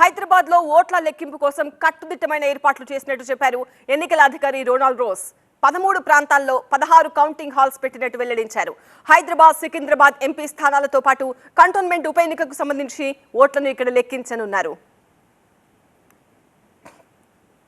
హైదరాబాద్లో ఓట్ల లెక్కింపు కోసం కట్టుదిట్టమైన ఏర్పాట్లు చేసినట్టు చెప్పారు ఎన్నికల అధికారి రొనాల్డ్ రోస్. పదమూడు ప్రాంతాల్లో పదహారు కౌంటింగ్ హాల్స్ పెట్టినట్టు వెల్లడించారు. హైదరాబాద్ సికింద్రాబాద్ ఎంపీ స్థానాలతో పాటు కంటోన్మెంట్ ఉప ఎన్నికకు సంబంధించి ఓట్లను ఇక్కడ లెక్కించనున్నారు.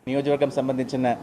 నియోజకవర్గం సంబంధించిన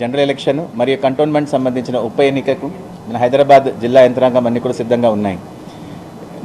జనరల్ ఎలక్షన్ మరియు కంటోన్మెంట్ సంబంధించిన ఉప ఎన్నికకు మన హైదరాబాద్ జిల్లా యంత్రాంగం అన్ని కూడా సిద్ధంగా ఉన్నాయి.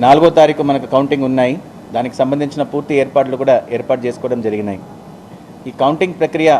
నాలుగో తారీఖు మనకు కౌంటింగ్ ఉన్నాయి. దానికి సంబంధించిన పూర్తి ఏర్పాట్లు కూడా ఏర్పాటు చేసుకోవడం జరిగినాయి. ఈ కౌంటింగ్ ప్రక్రియ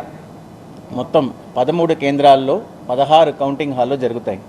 మొత్తం పదమూడు కేంద్రాల్లో పదహారు కౌంటింగ్ హాల్లో జరుగుతాయి.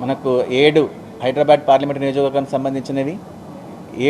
మనకు ఏడు హైదరాబాద్ పార్లమెంట్ నియోజకవర్గం సంబంధించినవి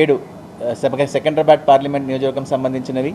ఏడు ఆ, సెకండ్రాబాద్ పార్లమెంట్ నియోజకవర్గం సంబంధించినవి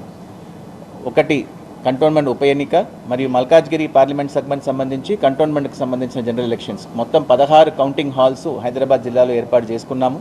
ఒకటి కంటోన్మెంట్ ఉప ఎన్నిక మరియు మల్కాజ్గిరి పార్లమెంట్ సెగ్మెంట్ సంబంధించి కంటోన్మెంట్కి సంబంధించిన జనరల్ ఎలక్షన్స్. మొత్తం పదహారు కౌంటింగ్ హాల్స్ హైదరాబాద్ జిల్లాలో ఏర్పాటు చేసుకున్నాము.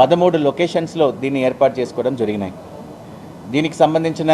పదమూడు లొకేషన్స్లో దీన్ని ఏర్పాటు చేసుకోవడం జరిగినాయి. దీనికి సంబంధించిన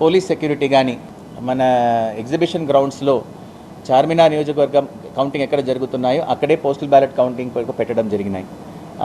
పోలీస్ సెక్యూరిటీ కానీ మన ఎగ్జిబిషన్ గ్రౌండ్స్లో చార్మినార్ నియోజకవర్గం కౌంటింగ్ ఎక్కడ జరుగుతున్నాయో అక్కడే పోస్టల్ బ్యాలెట్ కౌంటింగ్ వరకు పెట్టడం జరిగినాయి.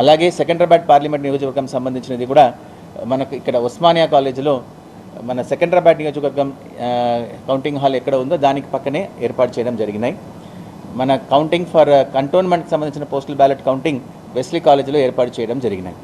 అలాగే సెకండ్రాబాద్ పార్లమెంట్ నియోజకవర్గం సంబంధించినది కూడా మనకు ఇక్కడ ఉస్మానియా కాలేజీలో మన సెకండ్రాబాద్ నియోజకవర్గం కౌంటింగ్ హాల్ ఎక్కడ ఉందో దానికి పక్కనే ఏర్పాటు చేయడం జరిగినాయి. మన కౌంటింగ్ ఫర్ కంటోన్మెంట్కి సంబంధించిన పోస్టల్ బ్యాలెట్ కౌంటింగ్ వెస్లీ కాలేజీలో ఏర్పాటు చేయడం జరిగినాయి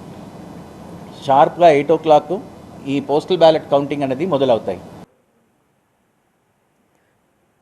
షార్ప్గా ఎయిట్ ఓ క్లాక్ ఈ పోస్టల్ బ్యాలెట్ కౌంటింగ్ అనేది మొదలవుతాయి.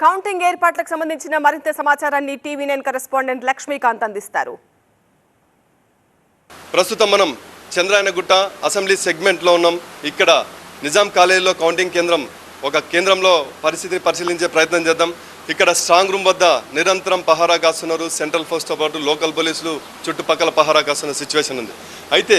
కౌంటింగ్ ఏర్పాట్లకు సంబంధించిన మరింత సమాచారాన్ని టీవీ నైన్ కరెస్పాండెంట్ లక్ష్మీకాంత్ అందిస్తారు. ప్రస్తుతం మనం చంద్రాయనగుట్ట అసెంబ్లీ సెగ్మెంట్లో ఉన్నాం. ఇక్కడ నిజాం కాలేజీలో కౌంటింగ్ కేంద్రం ఒక కేంద్రంలో పరిస్థితిని పరిశీలించే ప్రయత్నం చేద్దాం. ఇక్కడ స్ట్రాంగ్ రూమ్ వద్ద నిరంతరం పహారా కాస్తున్నారు. సెంట్రల్ ఫోర్స్తో పాటు లోకల్ పోలీసులు చుట్టుపక్కల పహారా కాస్తున్న సిచ్యువేషన్ ఉంది. అయితే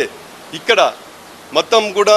ఇక్కడ మొత్తం కూడా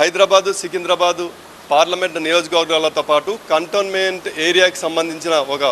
హైదరాబాదు సికింద్రాబాదు పార్లమెంట్ నియోజకవర్గాలతో పాటు కంటోన్మెంట్ ఏరియాకి సంబంధించిన ఒక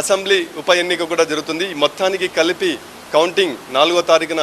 అసెంబ్లీ ఉప ఎన్నిక కూడా జరుగుతుంది. ఈ మొత్తానికి కలిపి కౌంటింగ్ నాలుగో తారీఖున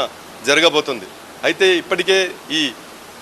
జరగబోతుంది. అయితే ఇప్పటికే ఈ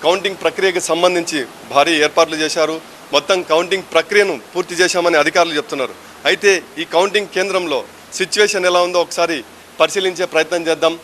కౌంటింగ్ ప్రక్రియకు సంబంధించి భారీ ఏర్పాట్లు చేశారు. మొత్తం కౌంటింగ్ ప్రక్రియను పూర్తి చేశామని అధికారులు చెప్తున్నారు. అయితే ఈ కౌంటింగ్ కేంద్రంలో సిచ్యువేషన్ ఎలా ఉందో ఒకసారి పరిశీలించే ప్రయత్నం చేద్దాం.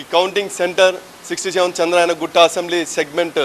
ఈ counting centre sixty seven Chandrayangutta assembly segment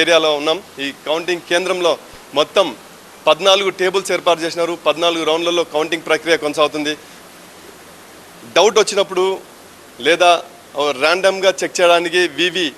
ఏరియాలో ఉన్నాం. ఈ కౌంటింగ్ కేంద్రంలో మొత్తం పద్నాలుగు టేబుల్స్ ఏర్పాటు చేసినారు. పద్నాలుగు రౌండ్లలో కౌంటింగ్ ప్రక్రియ కొనసాగుతుంది. డౌట్ వచ్చినప్పుడు లేదా ర్యాండమ్గా చెక్ చేయడానికి వివి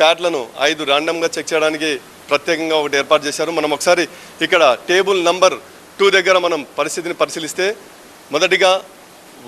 ప్యాడ్లను ఐదు ర్యాండమ్గా చెక్ చేయడానికి ప్రత్యేకంగా ఒకటి ఏర్పాటు చేశారు. మనం ఒకసారి ఇక్కడ టేబుల్ నంబర్ టూ దగ్గర మనం పరిస్థితిని పరిశీలిస్తే మొదటిగా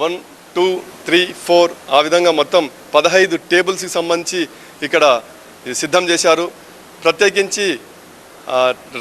వన్ టూ త్రీ ఫోర్ ఆ విధంగా మొత్తం పదహైదు టేబుల్స్కి సంబంధించి ఇక్కడ సిద్ధం చేశారు. ప్రత్యేకించి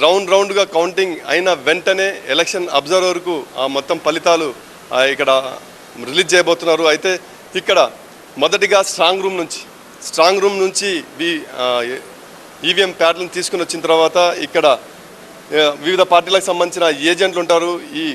రౌండ్ రౌండ్గా కౌంటింగ్ అయిన వెంటనే ఎలక్షన్ అబ్జర్వర్కు ఆ మొత్తం ఫలితాలు ఇక్కడ రిలీజ్ చేయబోతున్నారు. అయితే ఇక్కడ మొదటిగా స్ట్రాంగ్ రూమ్ నుంచి స్ట్రాంగ్ రూమ్ నుంచి వి ఈవీఎం ప్యాడ్లను తీసుకుని వచ్చిన తర్వాత ఇక్కడ వివిధ పార్టీలకు సంబంధించిన ఏజెంట్లు ఉంటారు. ఈ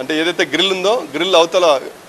అంటే ఏదైతే గ్రిల్ ఉందో గ్రిల్ అవతల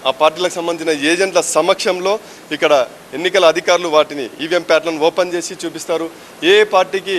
ఆ పార్టీలకు సంబంధించిన ఏజెంట్ల సమక్షంలో ఇక్కడ ఎన్నికల అధికారులు వాటిని ఈవీఎం ప్యాట్లను ఓపెన్ చేసి చూపిస్తారు. ఏ పార్టీకి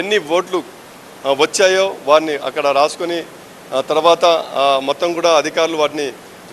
ఎన్ని ఓట్లు వచ్చాయో వారిని అక్కడ రాసుకొని తర్వాత మొత్తం కూడా అధికారులు వాటిని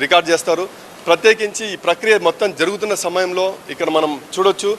రికార్డ్ చేస్తారు. ప్రత్యేకించి ఈ ప్రక్రియ మొత్తం జరుగుతున్న సమయంలో ఇక్కడ మనం చూడొచ్చు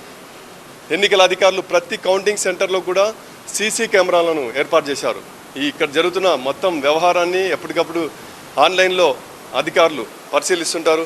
ఎన్నికల అధికారులు ప్రతి కౌంటింగ్ సెంటర్లో కూడా సీసీ కెమెరాలను ఏర్పాటు చేశారు. ఇక్కడ జరుగుతున్న మొత్తం వ్యవహారాన్ని ఎప్పటికప్పుడు ఆన్లైన్లో అధికారులు పరిశీలిస్తుంటారు.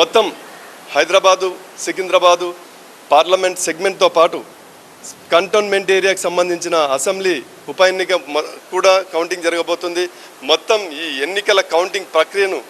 మొత్తం హైదరాబాదు సికింద్రాబాదు పార్లమెంట్ సెగ్మెంట్తో పాటు కంటోన్మెంట్ ఏరియాకి సంబంధించిన అసెంబ్లీ ఉప ఎన్నిక కూడా కౌంటింగ్ జరగబోతుంది. మొత్తం ఈ ఎన్నికల కౌంటింగ్ ప్రక్రియను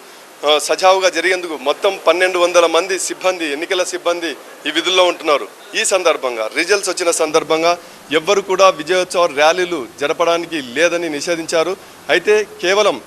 సజావుగా జరిగేందుకు మొత్తం పన్నెండు వందల మంది సిబ్బంది ఎన్నికల సిబ్బంది ఈ విధుల్లో ఉంటున్నారు. ఈ సందర్భంగా రిజల్ట్స్ వచ్చిన సందర్భంగా ఎవ్వరు కూడా విజయోత్సవ ర్యాలీలు జరపడానికి లేదని నిషేధించారు. అయితే కేవలం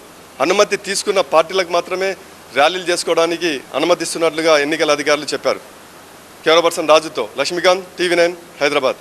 అనుమతి తీసుకున్న పార్టీలకు మాత్రమే ర్యాలీలు చేసుకోవడానికి అనుమతిస్తున్నట్లుగా ఎన్నికల అధికారులు చెప్పారు. కెమెరా పర్సన్ రాజుతో లక్ష్మీకాంత్ టీవీ నైన్ హైదరాబాద్.